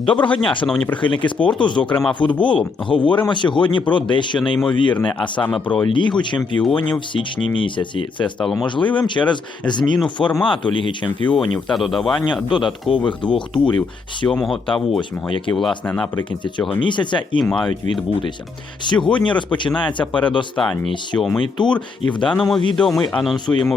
Доброго дня, шановні прихильники спорту, зокрема футболу. Говоримо сьогодні про дещо неймовірне, а саме про Лігу чемпіонів в січні місяці. Це стало можливим через зміну формату Ліги чемпіонів та додавання додаткових двох турів сьомого та восьмого, які власне наприкінці цього місяця і мають відбутися. Сьогодні розпочинається передостанній сьомий тур, і в даному відео ми анонсуємо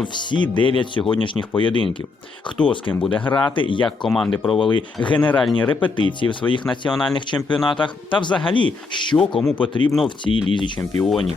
всі дев'ять сьогоднішніх поєдинків. Хто з ким буде грати, як команди провели генеральні репетиції в своїх національних чемпіонатах, та взагалі, що кому потрібно в цій лізі чемпіонів.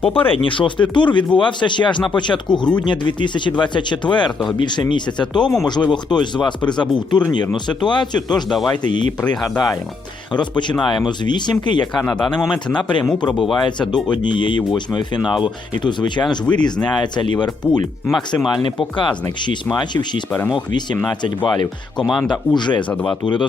Попередній шостий тур відбувався ще аж на початку грудня 2024-го. Більше місяця тому, можливо, хтось з вас призабув турнірну ситуацію, тож давайте її пригадаємо. Розпочинаємо з вісімки, яка на даний момент напряму пробивається до однієї восьмої фіналу. І тут, звичайно ж, вирізняється Ліверпуль. Максимальний показник: 6 матчів, 6 перемог, 18 балів. Команда уже за два тури до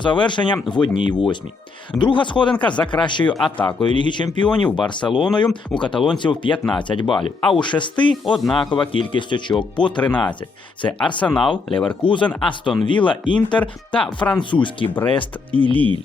завершення в одній восьмій. Друга сходинка за кращою атакою Ліги Чемпіонів Барселоною у каталонців 15 балів. А у шести однакова кількість очок по 13. Це Арсенал, Леверкузен, Астон Вілла, Інтер та французький Брест і Ліль.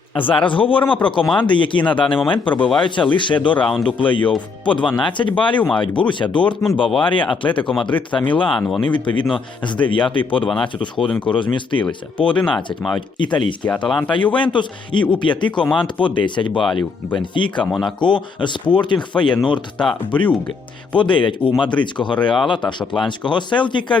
Зараз говоримо про команди, які на даний момент пробиваються лише до раунду плей-офф. По 12 балів мають Боруся Дортмунд, Баварія, Атлетико Мадрид та Мілан. Вони відповідно з 9 по 12 сходинку розмістилися. По 11 мають італійські Аталанта Ювентус і у п'яти команд по 10 балів: Бенфіка, Монако, Спортінг, Феєнорд та Брюге. По 9 у мадридського Реала та шотландського Селтіка,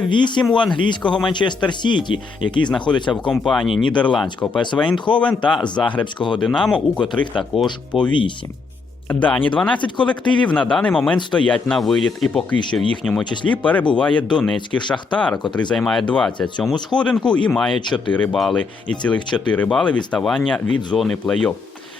8 у англійського Манчестер Сіті, який знаходиться в компанії нідерландського ПСВ Ейндховен та Загребського Динамо, у котрих також по 8. Дані 12 колективів на даний момент стоять на виліт, і поки що в їхньому числі перебуває Донецький Шахтар, котрий займає 27 сходинку і має 4 бали, і цілих 4 бали відставання від зони плей-офф.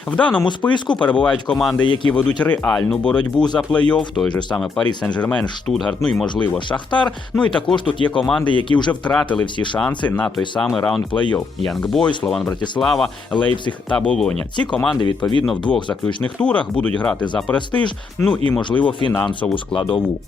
В даному списку перебувають команди, які ведуть реальну боротьбу за плей-офф, той же саме Парі Сен-Жермен, Штутгарт, ну і можливо Шахтар. Ну і також тут є команди, які вже втратили всі шанси на той самий раунд плей-офф. Янгбой, Слован Братіслава, Лейпциг та Болоня. Ці команди відповідно в двох заключних турах будуть грати за престиж, ну і можливо фінансову складову.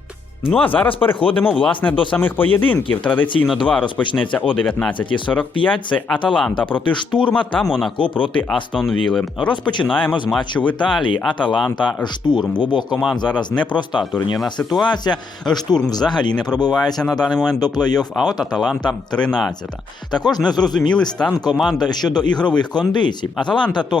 Ну а зараз переходимо власне до самих поєдинків. Традиційно два розпочнеться о 19.45. Це Аталанта проти штурма та Монако проти Астон Віли. Розпочинаємо з матчу в Італії. Аталанта штурм. В обох команд зараз непроста турнірна ситуація. Штурм взагалі не пробивається на даний момент до плей-офф, а от Аталанта 13-та. Також незрозумілий стан команд щодо ігрових кондицій. Аталанта то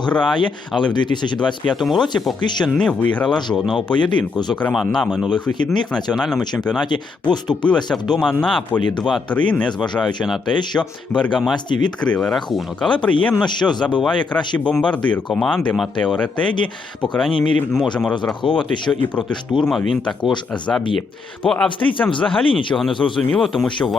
грає, але в 2025 році поки що не виграла жодного поєдинку. Зокрема, на минулих вихідних в національному чемпіонаті поступилася вдома Наполі 2-3, незважаючи на те, що Бергамасті відкрили рахунок. Але приємно, що забиває кращий бомбардир команди Матео Ретегі. По крайній мірі можемо розраховувати, що і проти штурма він також заб'є. По австрійцям взагалі нічого не зрозуміло, тому що в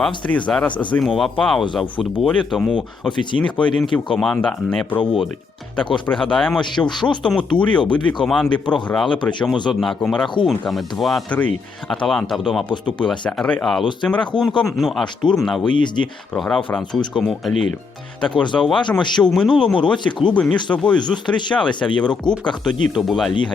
Австрії зараз зимова пауза в футболі, тому офіційних поєдинків команда не проводить. Також пригадаємо, що в шостому турі обидві команди програли, причому з однаковими рахунками 2-3. Аталанта вдома поступилася Реалу з цим рахунком. Ну а штурм на виїзді програв французькому Лілю. Також зауважимо, що в минулому році клуби між собою зустрічалися в Єврокубках. Тоді то була Ліга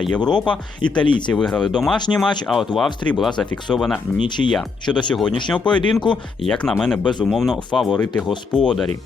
Європа. Італійці виграли домашній матч, а от в Австрії була зафіксована нічия. Щодо сьогоднішнього поєдинку, як на мене, безумовно, фаворити господарі.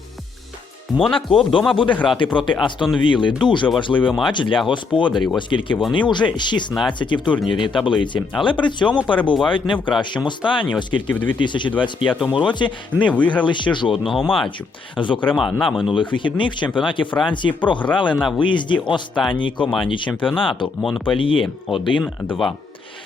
Монако вдома буде грати проти Астон Вілли. Дуже важливий матч для господарів, оскільки вони уже 16-ті в турнірній таблиці, але при цьому перебувають не в кращому стані, оскільки в 2025 році не виграли ще жодного матчу. Зокрема, на минулих вихідних в чемпіонаті Франції програли на виїзді останній команді чемпіонату Монпельє 1-2.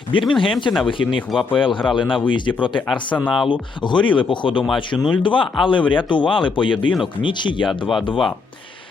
Бірмінгемці на вихідних в АПЛ грали на виїзді проти Арсеналу, горіли по ходу матчу 0-2, але врятували поєдинок нічия 2-2.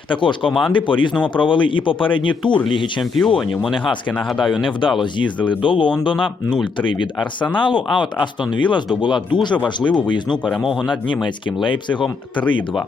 Також команди по-різному провели і попередній тур Ліги Чемпіонів. Монегаски, нагадаю, невдало з'їздили до Лондона 0-3 від Арсеналу. А от Астон Вілла здобула дуже важливу виїзну перемогу над німецьким Лейпцигом 3-2.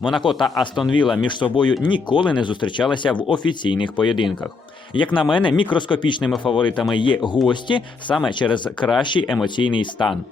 Монако та Астон Вілла між собою ніколи не зустрічалися в офіційних поєдинках. Як на мене, мікроскопічними фаворитами є гості саме через кращий емоційний стан.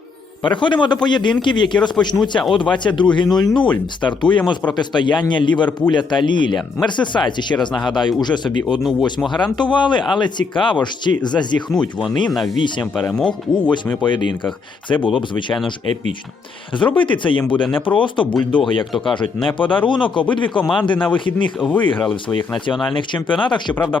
Переходимо до поєдинків, які розпочнуться о 22.00. Стартуємо з протистояння Ліверпуля та Ліля. Мерсисайці, ще раз нагадаю, уже собі одну восьму гарантували, але цікаво ж, чи зазіхнуть вони на 8 перемог у восьми поєдинках. Це було б, звичайно ж, епічно. Зробити це їм буде непросто. Бульдоги, як то кажуть, не подарунок. Обидві команди на вихідних виграли в своїх національних чемпіонатах. Щоправда,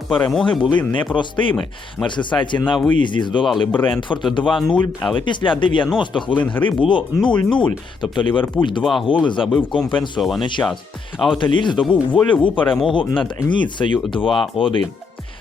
перемоги були непростими. Мерсисайці на виїзді здолали Брентфорд 2-0, але після 90 хвилин гри було 0-0. Тобто Ліверпуль два голи забив компенсований час. А от Ліль здобув вольову перемогу над Ніцею 2-1.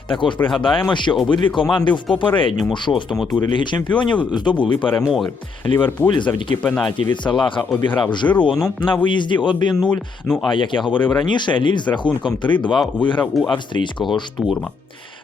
Також пригадаємо, що обидві команди в попередньому шостому турі Ліги Чемпіонів здобули перемоги. Ліверпуль завдяки пенальті від Салаха обіграв Жирону на виїзді 1-0. Ну а як я говорив раніше, Ліль з рахунком 3-2 виграв у австрійського штурма.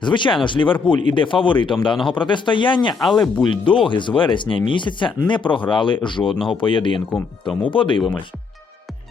Звичайно ж, Ліверпуль іде фаворитом даного протистояння, але бульдоги з вересня місяця не програли жодного поєдинку. Тому подивимось.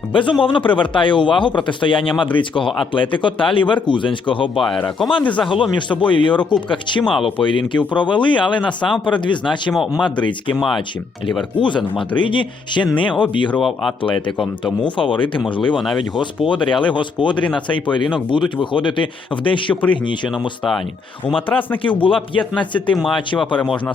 Безумовно привертає увагу протистояння мадридського Атлетико та ліверкузенського Байера. Команди загалом між собою в Єврокубках чимало поєдинків провели, але насамперед відзначимо мадридські матчі. Ліверкузен в Мадриді ще не обігрував Атлетико, тому фаворити, можливо, навіть господарі, але господарі на цей поєдинок будуть виходити в дещо пригніченому стані. У матрасників була 15-матчева переможна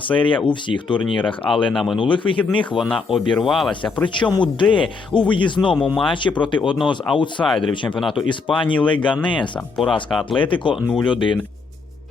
серія у всіх турнірах, але на минулих вихідних вона обірвалася. Причому де у виїзному матчі проти одного з аутсайдерів чемпіонату Іспанії Леганеса. Поразка Атлетико 0-1.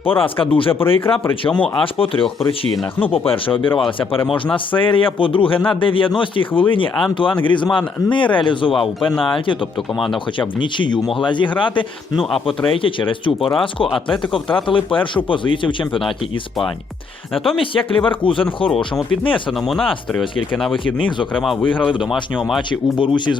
Поразка дуже прикра, причому аж по трьох причинах. Ну, по-перше, обірвалася переможна серія. По-друге, на 90-й хвилині Антуан Грізман не реалізував пенальті, тобто команда, хоча б в нічию могла зіграти. Ну а по-третє, через цю поразку Атлетико втратили першу позицію в чемпіонаті Іспанії. Натомість, як Ліверкузен в хорошому піднесеному настрої, оскільки на вихідних, зокрема, виграли в домашньому матчі у Борусі з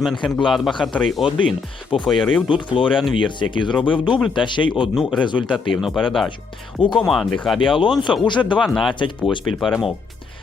Менхенгладбаха 3-1. Пофеєрив тут Флоріан Вірц, який зробив дубль та ще й одну результативну передачу. У команди Хабі Алонсо уже 12 поспіль перемог.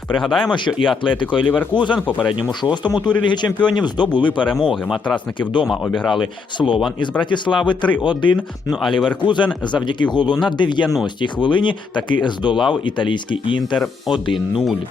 Пригадаємо, що і Атлетико і Ліверкузен в попередньому шостому турі Ліги Чемпіонів здобули перемоги. Матрасники вдома обіграли Слован із Братіслави 3-1. Ну а Ліверкузен завдяки голу на 90-й хвилині таки здолав італійський інтер 1-0.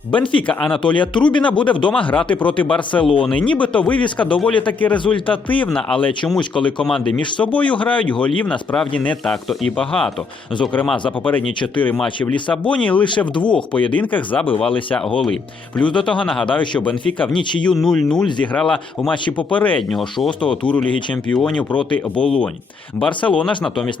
Бенфіка Анатолія Трубіна буде вдома грати проти Барселони. Нібито вивіска доволі таки результативна, але чомусь, коли команди між собою грають, голів насправді не так-то і багато. Зокрема, за попередні чотири матчі в Лісабоні лише в двох поєдинках забивалися голи. Плюс до того нагадаю, що Бенфіка в нічию 0-0 зіграла у матчі попереднього шостого туру Ліги Чемпіонів проти Болонь. Барселона ж натомість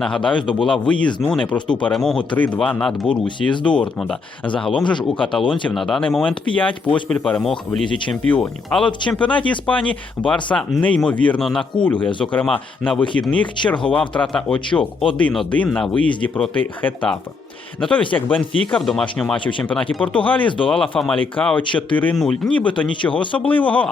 нагадаю здобула виїзну непросту перемогу 3-2 над Борусії з Дортмунда. Загалом же ж у каталонців на даний момент 5 поспіль перемог в лізі чемпіонів. Але в чемпіонаті Іспанії Барса неймовірно накулює. Зокрема, на вихідних чергова втрата очок 1-1 на виїзді проти Хетафе. Натомість, як Бенфіка в домашньому матчі в чемпіонаті Португалії здолала Фамалікао 4-0. Нібито нічого особливого,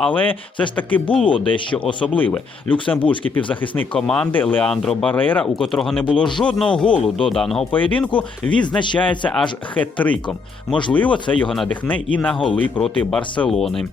але все ж таки було дещо особливе. Люксембурзький півзахисник команди Леандро Барейра, у котрого не було жодного голу до даного поєдинку, відзначається аж хет-триком. Можливо, це його надихне і на голи проти Барселони.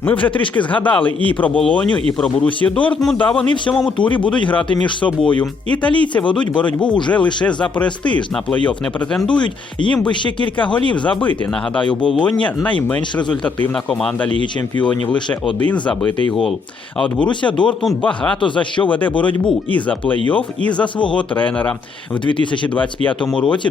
Ми вже трішки згадали і про Болоню, і про Борусію Дортмунд, а вони в сьомому турі будуть грати між собою. Італійці ведуть боротьбу уже лише за престиж. На плей-офф не претендують. Їм би ще кілька голів забити. Нагадаю, Болоння найменш результативна команда Ліги Чемпіонів, лише один забитий гол. А от Борусія Дортмунд багато за що веде боротьбу і за плей-офф, і за свого тренера. В 2025 році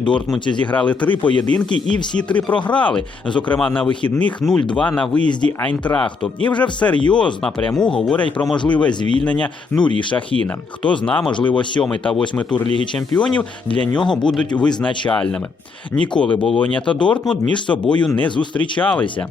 Дортмундці зіграли три поєдинки і всі три програли. Зокрема, на вихідних 0-2 на виїзді Айнтрахту. І вже всерйоз напряму говорять про можливе звільнення Нурі Шахіна. Хто зна, можливо, сьомий та восьмий тур Ліги Чемпіонів для нього будуть визначальними. Ніколи Болоня та Дортмунд між собою не зустрічалися.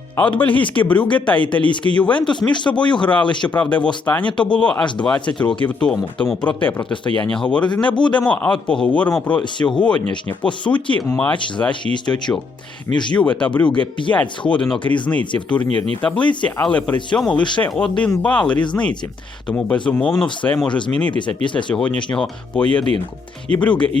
А от бельгійський Брюге та італійський Ювентус між собою грали, щоправда, востаннє то було аж 20 років тому. Тому про те протистояння говорити не будемо. А от поговоримо про сьогоднішнє. По суті, матч за 6 очок. Між Юве та Брюге 5 сходинок різниці в турнірній таблиці, але при цьому лише один бал різниці. Тому безумовно все може змінитися після сьогоднішнього поєдинку. І Брюге і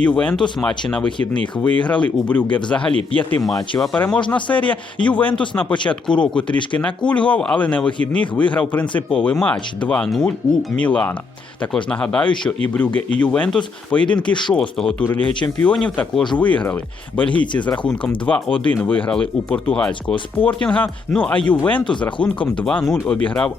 Ювентус матчі на вихідних виграли. У Брюге взагалі п'ятиматчева переможна серія. Ювентус на початку початку року трішки накульгував, але на вихідних виграв принциповий матч 2-0 у Мілана. Також нагадаю, що і Брюге, і Ювентус поєдинки шостого туру Ліги Чемпіонів також виграли. Бельгійці з рахунком 2-1 виграли у португальського спортінга. Ну а Ювентус з рахунком 2-0 обіграв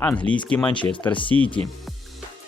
англійський Манчестер Сіті.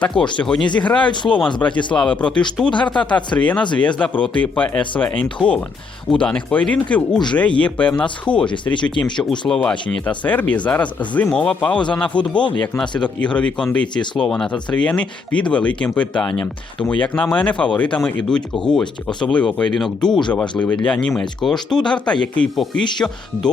Також сьогодні зіграють Слован з Братіслави проти Штутгарта та Црвєна Звєзда проти ПСВ Ейндховен. У даних поєдинків уже є певна схожість. Річ у тім, що у Словаччині та Сербії зараз зимова пауза на футбол, як наслідок ігрові кондиції Слована та Црвєни під великим питанням. Тому, як на мене, фаворитами ідуть гості. Особливо поєдинок дуже важливий для німецького Штутгарта, який поки що до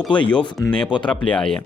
плей-офф не потрапляє.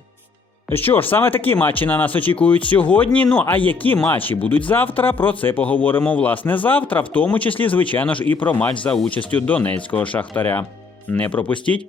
Що ж, саме такі матчі на нас очікують сьогодні. Ну а які матчі будуть завтра? Про це поговоримо власне завтра, в тому числі, звичайно ж, і про матч за участю донецького шахтаря. Не пропустіть.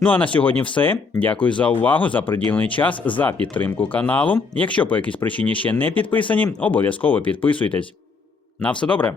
Ну а на сьогодні все. Дякую за увагу, за приділений час, за підтримку каналу. Якщо по якійсь причині ще не підписані, обов'язково підписуйтесь. На все добре.